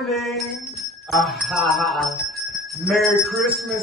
morning. Ah, ha, ha. Merry Christmas.